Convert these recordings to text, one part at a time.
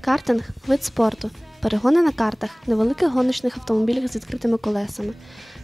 Картинг вид спорту. Перегони на картах, невеликих гоночних автомобілях з відкритими колесами.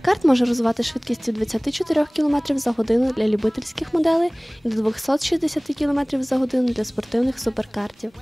Карт може розвивати швидкістю 24 км за годину для любительських моделей і до 260 км за годину для спортивних суперкартів.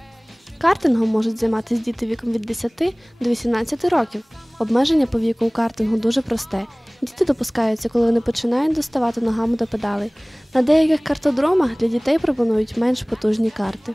Картингом можуть займатися діти віком від 10 до 18 років. Обмеження по віку у картингу дуже просте. Діти допускаються, коли вони починають доставати ногами до педалей. На деяких картодромах для дітей пропонують менш потужні карти.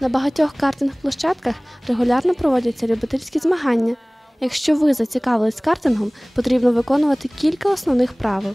На багатьох картинг-площадках регулярно проводяться любительські змагання. Якщо ви зацікавились картингом, потрібно виконувати кілька основних правил.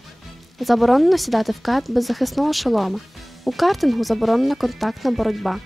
Заборонено сідати в карт без захисного шолома. У картингу заборонена контактна боротьба.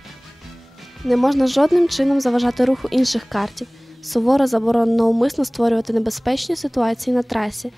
Не можна жодним чином заважати руху інших картів. Суворо заборонено умисно створювати небезпечні ситуації на трасі.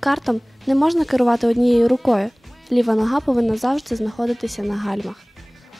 Картом не можна керувати однією рукою. Ліва нога повинна завжди знаходитися на гальмах.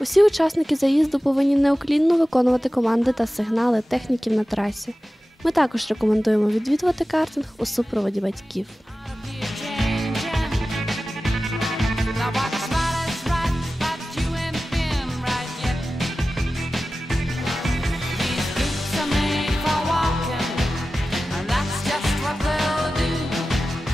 Усі учасники заїзду повинні неуклінно виконувати команди та сигнали техніків на трасі. Ми також рекомендуємо відвідувати картинг у супроводі батьків.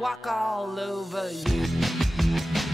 Walk all over you. Thank you.